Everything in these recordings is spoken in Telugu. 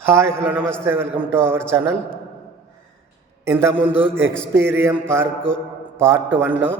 హాయ్ హలో నమస్తే వెల్కమ్ టు అవర్ ఛానల్. ఇంతకుముందు ఎక్స్పీరియం పార్క్ పార్ట్ వన్లో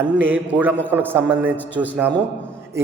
అన్ని పూల మొక్కలకు సంబంధించి చూసినాము.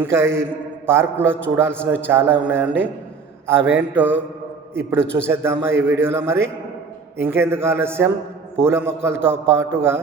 ఇంకా ఈ పార్కులో చూడాల్సినవి చాలా ఉన్నాయండి. అవేంటో ఇప్పుడు చూసేద్దామా ఈ వీడియోలో మరి? ఇంకెందుకు ఆలస్యం? పూల మొక్కలతో పాటుగా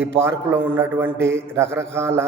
ఈ పార్కులో ఉన్నటువంటి రకరకాల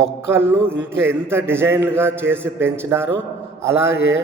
మొక్కలను ఇంకా ఎంత డిజైన్లుగా చేసి పెంచినారో అలాగే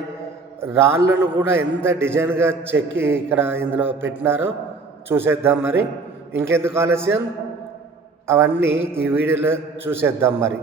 రాళ్ళను కూడా ఎంత డిజైన్గా చెక్కి ఇక్కడ ఇందులో పెట్టినారో చూసేద్దాం మరి. ఇంకెందుకు ఆలస్యం? అవన్నీ ఈ వీడియోలో చూసేద్దాం మరి.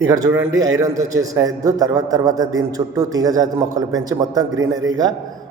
ఇక్కడ చూడండి ఐరన్తో చేసిన ఎద్దు. తర్వాత తర్వాత దీని చుట్టూ తీగజాతి మొక్కలు పెంచి మొత్తం గ్రీనరీగా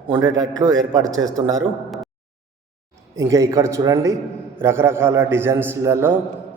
ఉండేటట్లు ఏర్పాటు చేస్తున్నారు. ఇంకా ఇక్కడ చూడండి రకరకాల డిజైన్స్లలో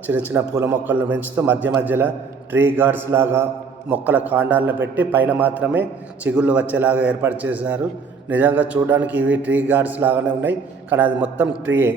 చిన్న చిన్న పూల మొక్కలను పెంచుతూ మధ్య మధ్యలో ట్రీ గార్డ్స్ లాగా మొక్కల కాండాలను పెట్టి పైన మాత్రమే చిగుళ్ళు వచ్చేలాగా ఏర్పాటు చేశారు. నిజంగా చూడడానికి ఇవి ట్రీ గార్డ్స్ లాగానే ఉన్నాయి కానీ అది మొత్తం ట్రీయే.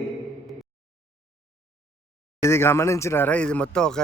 ఇది గమనించినారా? ఇది మొత్తం ఒక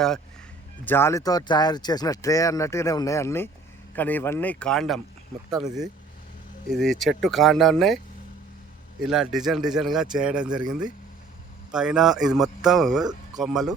జాలితో తయారు చేసిన ట్రే అన్నట్టుగానే ఉన్నాయి అన్నీ కానీ ఇవన్నీ కాండం మొత్తం ఇది. ఇది చెట్టు కాండాన్ని ఇలా డిజైన్ డిజైన్గా చేయడం జరిగింది. పైన ఇది మొత్తం కొమ్మలు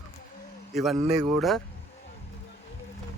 ఇవన్నీ కూడా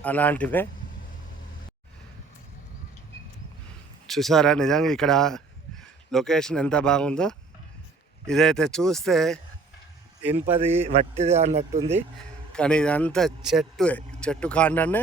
అలాంటివే. చూసారా? నిజంగా ఇక్కడ లొకేషన్ ఎంత బాగుందో. ఇదైతే చూస్తే ఇనుపది వట్టిది అన్నట్టుంది. కానీ ఇదంతా చెట్టు చెట్టు కాండాన్నే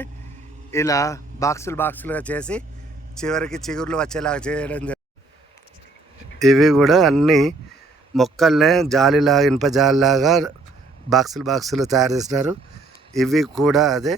ఇలా బాక్సులు బాక్సులుగా చేసి చివరికి చిగుర్లు వచ్చేలాగా చేయడం ఇవి కూడా అన్నీ మొక్కల్నే జాలిలా ఇనుప జాలిలాగా బాక్సులు బాక్సులు తయారు చేస్తున్నారు ఇవి కూడా అదే.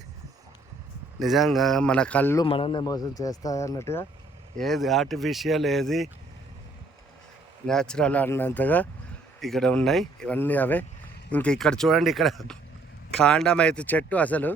నిజంగా మన కళ్ళు మనల్ని మోసం చేస్తాయి అన్నట్టుగా ఏది ఆర్టిఫిషియల్ ఏది న్యాచురల్ అన్నంతగా ఇక్కడ ఉన్నాయి. ఇవన్నీ అవే. ఇంక ఇక్కడ చూడండి ఇక్కడ కాండం అయితే చెట్టు అసలు.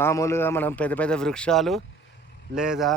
మామూలుగా మనం పెద్ద పెద్ద వృక్షాలు లేదా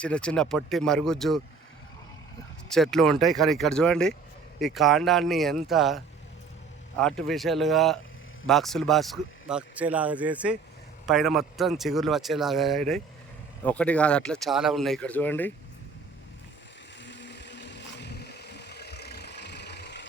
చిన్న చిన్న పొట్టి మరుగుజ్జు చెట్లు ఉంటాయి. కానీ ఇక్కడ చూడండి ఈ కాండాన్ని ఎంత ఆర్టిఫిషియల్గా బాక్సులు బాక్స్ బాక్చేలాగా చేసి పైన మొత్తం చిగుర్లు వచ్చేలాగా అయినాయి. ఒకటి కాదు అట్లా చాలా ఉన్నాయి ఇక్కడ చూడండి.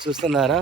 చూస్తున్నారా?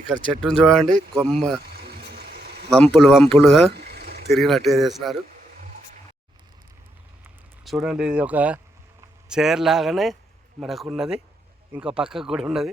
ఇక్కడ చెట్టును చూడండి కొమ్మ వంపులు వంపులుగా తిరిగినట్టు చేస్తున్నారు. చూడండి ఇది ఒక చైర్ లాగానే మనకు ఉన్నది ఇంకో పక్కకు కూడా ఉన్నది.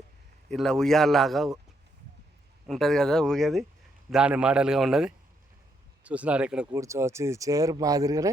ఇలా ఉయ్యాలాగా ఉంటుంది కదా ఊగేది దాని మోడల్గా ఉన్నది. చూసినారు ఇక్కడ కూర్చోవచ్చు చైర్ మాదిరిగానే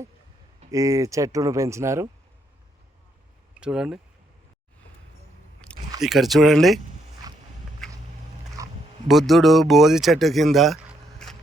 ఈ చెట్టును పెంచినారు. చూడండి. ఇక్కడ చూడండి. బుద్ధుడు బోధి చెట్టు కింద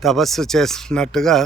తపస్సు చేస్తున్నట్టుగా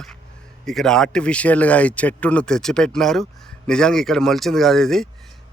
ఇక్కడ ఆర్టిఫిషియల్గా ఈ చెట్టును తెచ్చిపెట్టినారు. నిజంగా ఇక్కడ మొలిచింది కాదు ఇది.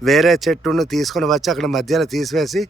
వేరే చెట్టును తీసుకొని వచ్చి అక్కడ మధ్యలో తీసివేసి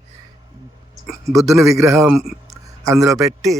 బుద్ధుని విగ్రహం అందులో పెట్టి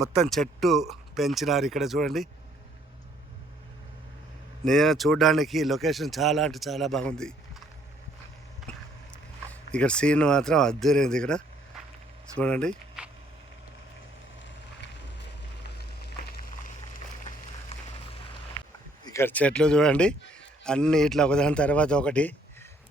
మొత్తం చెట్టు పెంచినారు ఇక్కడ చూడండి. నేను చూడడానికి లొకేషన్ చాలా అంటే చాలా బాగుంది. ఇక్కడ సీన్ మాత్రం అద్దరింది ఇక్కడ. చూడండి. ఇక్కడ చెట్లు చూడండి. అన్నీ ఇట్లా ఒకదాని తర్వాత ఒకటి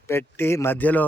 పెట్టి మధ్యలో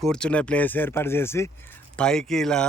కూర్చునే ప్లేస్ ఏర్పాటు చేసి పైకి ఇలా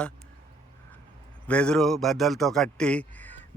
వెదురు బద్దలతో కట్టి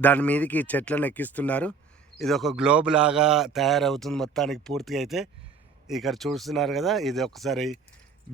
దాని మీదకి చెట్లను ఎక్కిస్తున్నారు. ఇది ఒక గ్లోబ్ లాగా తయారవుతుంది మొత్తానికి పూర్తిగా అయితే. ఇక్కడ చూస్తున్నారు కదా ఇది ఒకసారి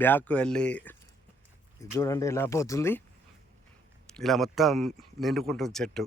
బ్యాక్ వెళ్ళి చూడండి ఇలా పోతుంది. ఇలా మొత్తం నిండుకుంటుంది చెట్టు.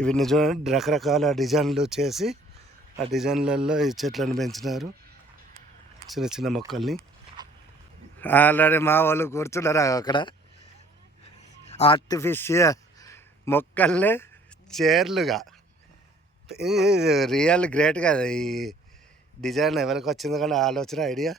ఇవన్నీ చూడండి రకరకాల డిజైన్లు చేసి ఆ డిజైన్లలో ఈ చెట్లను పెంచినారు. చిన్న చిన్న మొక్కల్ని. ఆల్రెడీ మా వాళ్ళు కూర్చున్నారు అక్కడ? ఆర్టిఫిషియల్ మొక్కల్ని చైర్లుగా. రియల్ గ్రేట్ కదా ఈ డిజైన్ ఎవరికి వచ్చిందో కానీ ఆలోచన ఐడియా.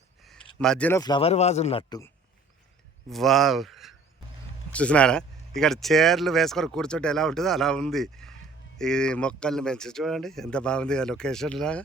మధ్యలో ఫ్లవర్ వాజ్ ఉన్నట్టు. వావ్. చూసినారా? ఇక్కడ చైర్లు వేసుకొని కూర్చుంటే ఎలా ఉంటుందో అలా ఉంది. ఈ మొక్కల్ని పెంచి చూడండి ఎంత బాగుంది ఆ లొకేషన్ లాగా.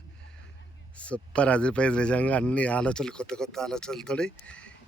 సూపర్ అదిరిపోయింది నిజంగా అన్ని ఆలోచనలు కొత్త కొత్త ఆలోచనలతో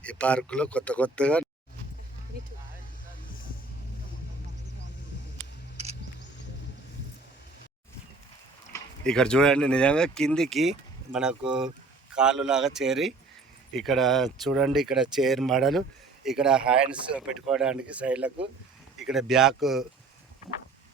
ఈ పార్కులో కొత్త కొత్తగా ఇక్కడ చూడండి నిజంగా కిందికి మనకు కాలులాగా చేరి ఇక్కడ చూడండి ఇక్కడ చైర్ మడలు ఇక్కడ హ్యాండ్స్ పెట్టుకోవడానికి సైడ్లకు ఇక్కడ బ్యాక్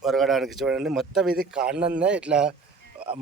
ఒరగడానికి చూడండి. మొత్తం ఇది కాండంగా ఇట్లా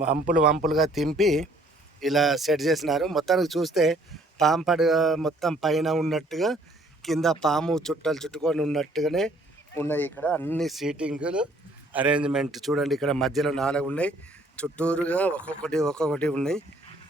వంపులు వంపులుగా తింపి ఇలా సెట్ చేసినారు. మొత్తానికి చూస్తే పాంపడు మొత్తం పైన ఉన్నట్టుగా కింద పాము చుట్టాలు చుట్టుకొని ఉన్నట్టుగానే ఉన్నాయి ఇక్కడ. అన్ని సీటింగ్లు అరేంజ్మెంట్ చూడండి ఇక్కడ మధ్యలో నాలుగు ఉన్నాయి. చుట్టూరుగా ఒక్కొక్కటి ఒక్కొక్కటి ఉన్నాయి.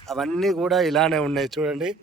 అవన్నీ కూడా ఇలానే ఉన్నాయి. చూడండి.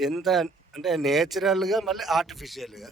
ఎంత అంటే నేచురల్గా మళ్ళీ ఆర్టిఫిషియల్గా.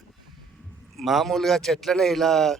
మామూలుగా చెట్లనే ఇలా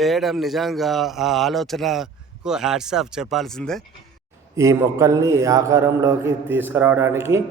చేయడం నిజంగా ఆ ఆలోచనకు హ్యాట్స్ ఆఫ్ చెప్పాల్సిందే. ఈ మొక్కల్ని ఆకారంలోకి తీసుకురావడానికి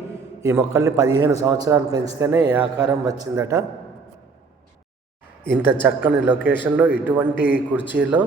ఈ మొక్కల్ని పదిహేను సంవత్సరాలు పెంచితేనే ఈ ఆకారం వచ్చిందట. ఇంత చక్కని లొకేషన్లో ఇటువంటి కుర్చీలో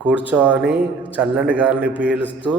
కూర్చొని చల్లని గాలిని పీలుస్తూ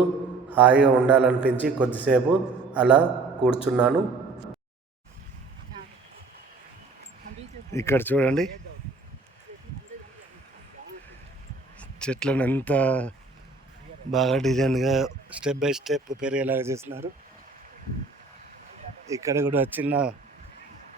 హాయిగా ఉండాలనిపించి కొద్దిసేపు అలా కూర్చున్నాను. ఇక్కడ చూడండి. చెట్లను ఎంత బాగా డిజైన్గా స్టెప్ బై స్టెప్ పెరిగేలాగా చేసినారు ఇక్కడ కూడా చిన్న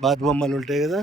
బాత్ బొమ్మలు ఉంటాయి కదా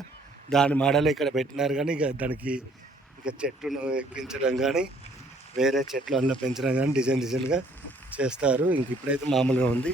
దాని మాడలు ఇక్కడ పెట్టినారు కానీ ఇక దానికి ఇక చెట్టును ఎక్కించడం కానీ వేరే చెట్లు అందులో పెంచడం కానీ డిజైన్ డిజైన్గా చేస్తారు. ఇంక ఇప్పుడైతే మామూలుగా ఉంది.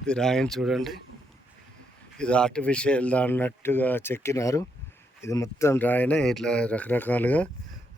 ఇది రాయని చూడండి. ఇది ఆర్టిఫిషియల్ అన్నట్టుగా చెక్కినారు. ఇది మొత్తం రాయనే ఇట్లా రకరకాలుగా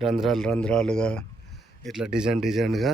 రంధ్రాలు రంధ్రాలుగా ఇట్లా డిజైన్ డిజైన్గా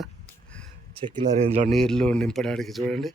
చెక్కినారు. ఇందులో నీళ్ళు నింపడానికి చూడండి.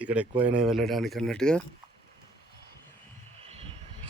ఇక్కడ ఎక్కువైనా వెళ్ళడానికి అన్నట్టుగా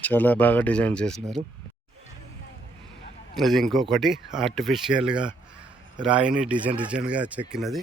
చాలా బాగా డిజైన్ చేసినారు. ఇది ఇంకొకటి ఆర్టిఫిషియల్గా రాయిని డిజైన్ డిజైన్గా చెక్కినది.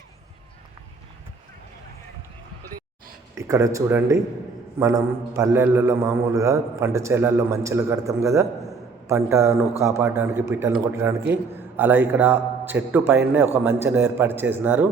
ఇక్కడ చూడండి మనం పల్లెలలో మామూలుగా పంట చేలల్లో మంచెలు కడతాం కదా పంటను కాపాడడానికి పిట్టలను కొట్టడానికి. అలా ఇక్కడ చెట్టు పైనే ఒక మంచెను ఏర్పాటు చేసినారు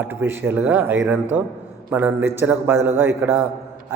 ఆర్టిఫిషియల్గా ఐరన్తో మనం నిచ్చెలకు బదులుగా ఇక్కడ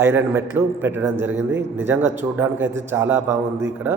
ఐరన్ మెట్లు పెట్టడం జరిగింది. నిజంగా చూడడానికి అయితే చాలా బాగుంది ఇక్కడ.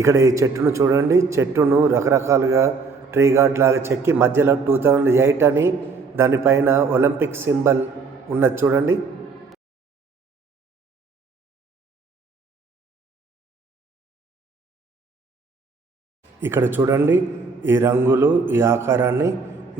ఇక్కడ ఈ చెట్టును చూడండి. చెట్టును రకరకాలుగా ట్రీ గార్డ్ లాగా చెక్కి మధ్యలో టూ థౌజండ్ ఎయిట్ అని దానిపైన ఒలింపిక్ సింబల్ ఉన్నది చూడండి. ఇక్కడ చూడండి ఈ రంగులు ఈ ఆకారాన్ని.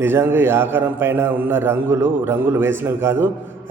నిజంగా ఈ ఆకారం పైన ఉన్న రంగులు రంగులు వేసినవి కాదు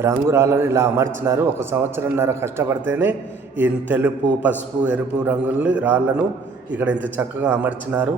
రంగు ఇలా అమర్చినారు. ఒక సంవత్సరంన్నర కష్టపడితేనే ఈ తెలుపు పసుపు ఎరుపు రంగుల్ని రాళ్ళను ఇక్కడ ఇంత చక్కగా అమర్చినారు.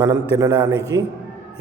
మనం తినడానికి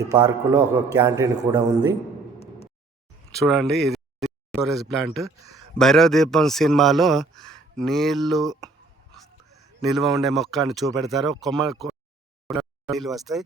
ఈ పార్కులో ఒక క్యాంటీన్ కూడా ఉంది. చూడండి ఇది స్టోరేజ్ ప్లాంట్. భైరవ దీపం సినిమాలో నీళ్ళు నిల్వ ఉండే మొక్క అని చూపెడతారు కొమ్మ నీళ్ళు వస్తాయి.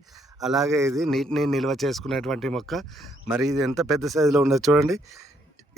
అలాగే ఇది నీటిని నిల్వ చేసుకునేటువంటి మొక్క. మరి ఇది ఎంత పెద్ద సైజులో ఉందో చూడండి.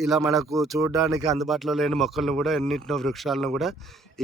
ఇలా మనకు చూడడానికి అందుబాటులో లేని మొక్కలను కూడా ఎన్నింటినో వృక్షాలను కూడా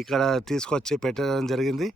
ఇక్కడ తీసుకొచ్చి పెట్టడం జరిగింది.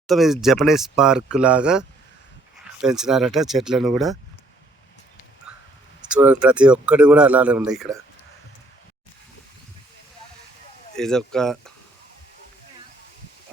మొత్తం ఇది జపనీస్ పార్క్ లాగా పెంచినారట చెట్లను కూడా. చూడండి ప్రతి ఒక్కటి కూడా అలానే ఉన్నాయి ఇక్కడ. ఇదొక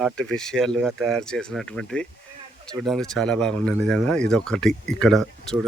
ఆర్టిఫిషియల్గా తయారు చేసినటువంటి చూడడానికి చాలా బాగుంది నిజంగా. ఇదొకటి ఇక్కడ చూడ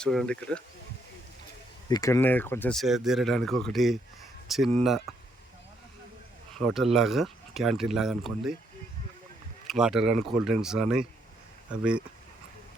చూడండి ఇక్కడ. ఇక్కడనే కొంచెం సేద తీరడానికి ఒకటి చిన్న హోటల్ లాగా క్యాంటీన్ లాగా అనుకోండి. వాటర్ కానీ కూల్ డ్రింక్స్ కానీ అవి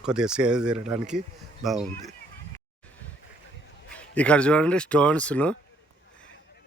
కొద్దిగా సేద తీరడానికి బాగుంది. ఇక్కడ చూడండి స్టోన్స్ను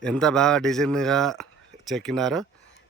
ఎంత బాగా డిజైన్గా చెక్కినారో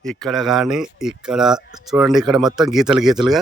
ఇక్కడ కానీ ఇక్కడ చూడండి ఇక్కడ మొత్తం గీతలు గీతలుగా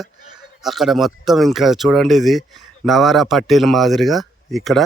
అక్కడ మొత్తం ఇంకా చూడండి ఇది నవారా పట్టీల మాదిరిగా ఇక్కడ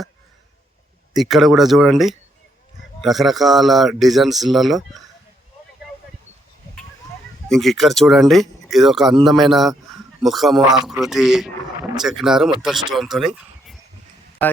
ఇక్కడ కూడా చూడండి రకరకాల డిజైన్స్లలో. ఇంక ఇక్కడ చూడండి ఇది ఒక అందమైన ముఖము ఆకృతి చెక్కినారు మొత్తం స్టోన్తో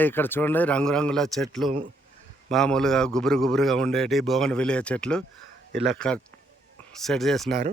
ఇక్కడ చూడండి రంగురంగుల చెట్లు మామూలుగా గుబురు గుబురుగా ఉండేటి బోగన్ విలియ చెట్లు ఇలా కట్ సెట్ చేసినారు.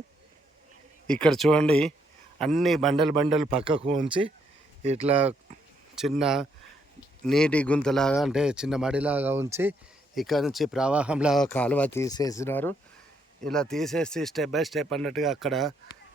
ఇక్కడ చూడండి అన్ని బండలు బండలు పక్కకు ఉంచి ఇట్లా చిన్న నీటి గుంతలాగా అంటే చిన్న మడిలాగా ఉంచి ఇక్కడ నుంచి ప్రవాహంలాగా కాలువ తీసేసినారు. ఇలా తీసేసి స్టెప్ బై స్టెప్ అన్నట్టుగా అక్కడ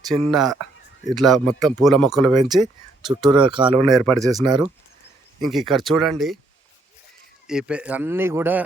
చిన్న ఇట్లా మొత్తం పూల మొక్కలు పెంచి చుట్టూరు కాలువను ఏర్పాటు చేసినారు. ఇంక ఇక్కడ చూడండి ఈ పే అన్నీ కూడా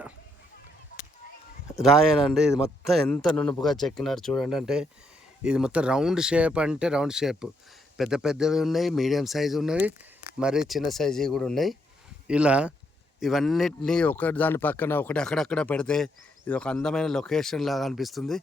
రాయనండి ఇది మొత్తం ఎంత నునుపుగా చెక్కినారు చూడండి. అంటే ఇది మొత్తం రౌండ్ షేప్ అంటే రౌండ్ షేప్. పెద్ద పెద్దవి ఉన్నాయి మీడియం సైజు ఉన్నవి మరి చిన్న సైజు కూడా ఉన్నాయి. ఇలా ఇవన్నిటిని ఒకటి దాని పక్కన ఒకటి అక్కడక్కడ పెడితే ఇది ఒక అందమైన లొకేషన్ లాగా అనిపిస్తుంది.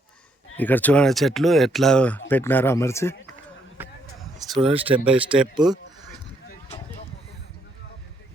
ఇక్కడ చూడండి చెట్లు ఎట్లా పెట్టినారో అమర్చి. చూడండి స్టెప్ బై స్టెప్.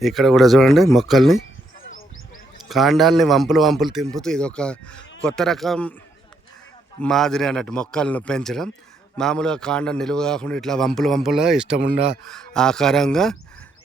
ఇక్కడ కూడా చూడండి మొక్కల్ని. కాండాల్ని వంపులు వంపులు తింపుతూ ఇది ఒక కొత్త రకం మాదిరి అన్నట్టు మొక్కలను పెంచడం. మామూలుగా కాండం నిలువ కాకుండా ఇట్లా వంపులు వంపులుగా ఇష్టం ఉన్న ఆకారంగా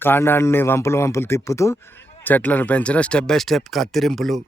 కాండాన్ని వంపులు వంపులు తిప్పుతూ చెట్లను పెంచడం. స్టెప్ బై స్టెప్ కత్తిరింపులు.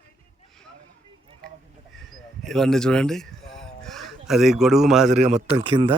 ఇవన్నీ చూడండి. అది గొడుగు మాదిరిగా మొత్తం కింద.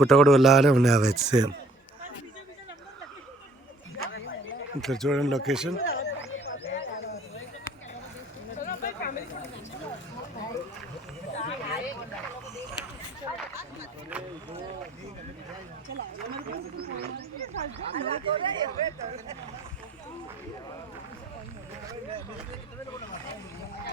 పుట్టగొడుగు లాగానే ఉన్నాయి అవి అయితే సేమ్ ఇక్కడ చూడండి లొకేషన్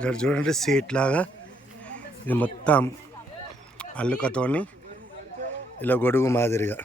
ఇక్కడ చూడండి సీట్ లాగా. ఇది మొత్తం అల్లుకతోని ఇలా గొడుగు మాదిరిగా.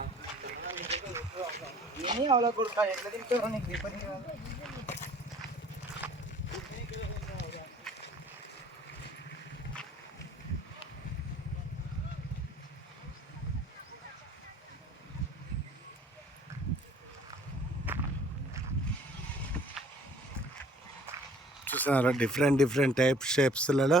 చూస్తున్నారా? డిఫరెంట్ డిఫరెంట్ టైప్ షేప్స్లలో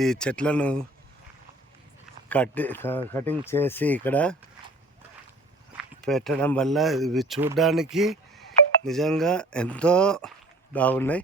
ఈ చెట్లను కట్ కటింగ్ చేసి ఇక్కడ పెట్టడం వల్ల ఇవి చూడడానికి నిజంగా ఎంతో బాగున్నాయి.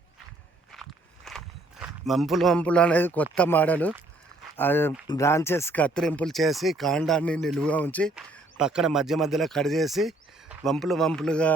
వంపులు వంపులు అనేది కొత్త మోడలు. బ్రాంచెస్ కత్తిరింపులు చేసి కాండాన్ని నిలువుగా ఉంచి పక్కన మధ్య మధ్యలో కట్ చేసి వంపులు వంపులుగా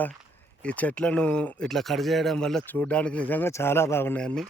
ఈ చెట్లను ఇట్లా కట్ చేయడం వల్ల చూడడానికి నిజంగా చాలా బాగున్నాయి అన్ని.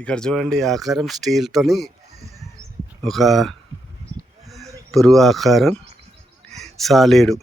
ఇక్కడ చూడండి ఆకారం స్టీల్తోని ఒక పురుగు ఆకారం సాలీడు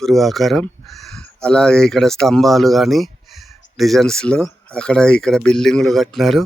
పురుగు ఆకారం. అలాగే ఇక్కడ స్తంభాలు కానీ డిజైన్స్లో అక్కడ ఇక్కడ బిల్డింగ్లు కట్టినారు.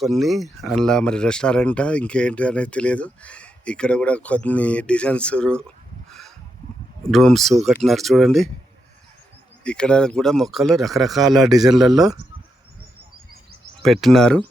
కొన్ని అందులో మరి రెస్టారెంటా ఇంకేంటి అనేది తెలియదు. ఇక్కడ కూడా కొన్ని డిజైన్స్ రూమ్స్ కట్టినారు చూడండి. ఇక్కడ కూడా మొక్కలు రకరకాల డిజైన్లలో పెట్టినారు.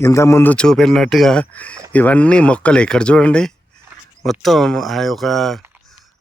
ఇంతకుముందు చూపినట్టుగా ఇవన్నీ మొక్కలు ఇక్కడ చూడండి. మొత్తం ఆ ఒక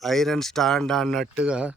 ఐరన్ స్టాండ్ అన్నట్టుగా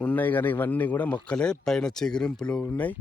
ఉన్నాయి కానీ ఇవన్నీ కూడా మొక్కలే. పైన చిగురింపులు ఉన్నాయి.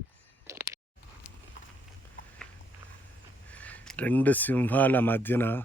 రెండు సింహాల మధ్యన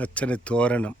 పచ్చని తోరణం.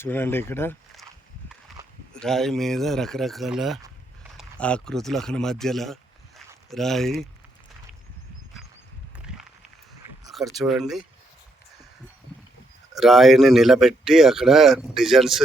చూడండి ఇక్కడ. రాయి మీద రకరకాల ఆకృతులు అక్కడ మధ్యలో. రాయి. అక్కడ చూడండి. రాయిని నిలబెట్టి అక్కడ డిజైన్స్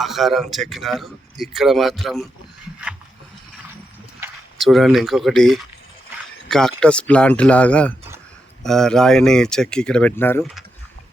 ఆకారం చెక్కినారు. ఇక్కడ మాత్రం చూడండి ఇంకొకటి కాక్టస్ ప్లాంట్ లాగా రాయిని చెక్కి ఇక్కడ పెట్టినారు.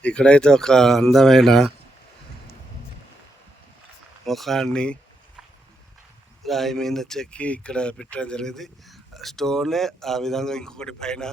ఇక్కడైతే ఒక అందమైన ముఖాన్ని రాయి మీద చెక్కి ఇక్కడ పెట్టడం జరిగింది. స్టోనే ఆ విధంగా ఇంకొకటి పైన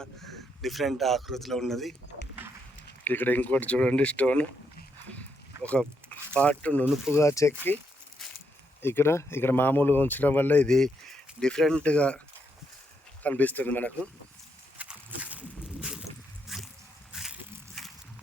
డిఫరెంట్ ఆకృతిలో ఉన్నది. ఇక్కడ ఇంకోటి చూడండి స్టోన్. ఒక పార్ట్ నునుపుగా చెక్కి ఇక్కడ ఇక్కడ మామూలుగా ఉంచడం వల్ల ఇది డిఫరెంట్గా కనిపిస్తుంది మనకు.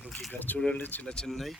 ఇంక ఇక్కడ చూడండి చిన్న చిన్నవి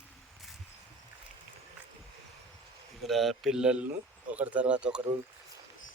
ఇక్కడ పిల్లలను ఒకరి తర్వాత ఒకరు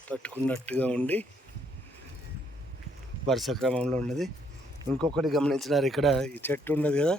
పట్టుకున్నట్టుగా ఉండి వరుస క్రమంలో ఉన్నది. ఇంకొకటి గమనించినారు ఇక్కడ ఈ చెట్టు ఉన్నది కదా?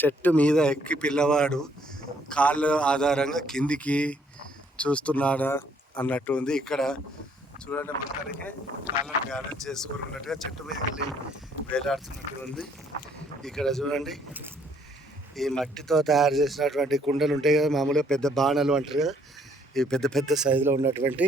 చెట్టు మీద ఎక్కి పిల్లవాడు కాళ్ళ ఆధారంగా కిందికి చూస్తున్నాడా అన్నట్టు ఉంది. ఇక్కడ చూడండి మొత్తానికి కాళ్ళను బ్యాలెన్స్ చేసుకున్నట్టుగా చెట్టు మీద వెళ్ళి వేలాడుతున్నట్టు ఉంది. ఇక్కడ చూడండి ఈ మట్టితో తయారు చేసినటువంటి కుండలు ఉంటాయి కదా మామూలుగా పెద్ద బాణాలు అంటారు కదా ఈ పెద్ద పెద్ద సైజులో ఉన్నటువంటి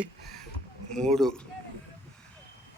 మూడు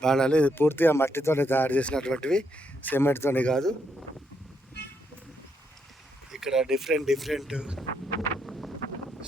బాణాలు. ఇది పూర్తిగా మట్టితోనే తయారు చేసినటువంటివి సిమెంట్తోనే కాదు. ఇక్కడ డిఫరెంట్ డిఫరెంట్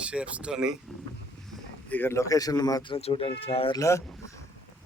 షేప్స్తోని ఇక్కడ లొకేషన్ మాత్రం చూడడానికి చాలా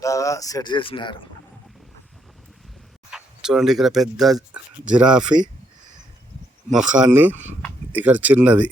బాగా సెట్ చేసినారు. చూడండి ఇక్కడ పెద్ద జిరాఫీ. ముఖాన్ని ఇక్కడ చిన్నది.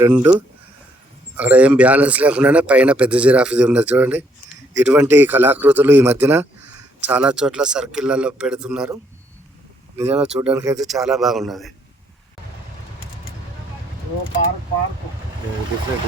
రెండు అక్కడ ఏం బ్యాలెన్స్ లేకుండానే పైన పెద్ద జిరాఫీది ఉన్నది చూడండి. ఇటువంటి కళాకృతులు ఈ మధ్యన చాలా చోట్ల సర్కిళ్ళల్లో పెడుతున్నారు. నిజంగా చూడడానికి అయితే చాలా బాగున్నది. డిఫరెంట్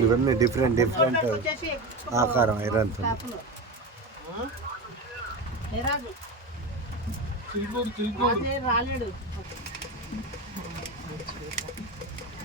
ఇవన్నీ డిఫరెంట్ డిఫరెంట్ ఆకారం ఐరన్తో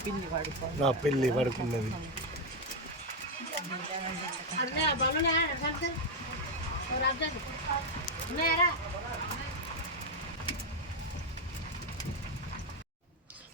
పిల్లి పడిపోయి నా పెళ్ళి పడుకున్నది.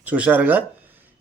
చూశారుగా?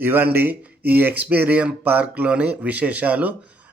ఇవండి ఈ ఎక్స్పీరియం పార్క్లోని విశేషాలు.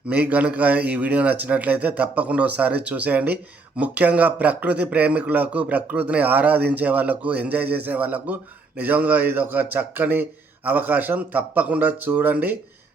మీకు కనుక ఈ వీడియో నచ్చినట్లయితే తప్పకుండా ఒకసారి చూసేయండి. ముఖ్యంగా ప్రకృతి ప్రేమికులకు ప్రకృతిని ఆరాధించే వాళ్ళకు ఎంజాయ్ చేసే వాళ్ళకు నిజంగా ఇది ఒక చక్కని అవకాశం. తప్పకుండా చూడండి.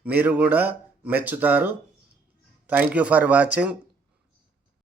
మీరు కూడా మెచ్చుతారు. Thank you for watching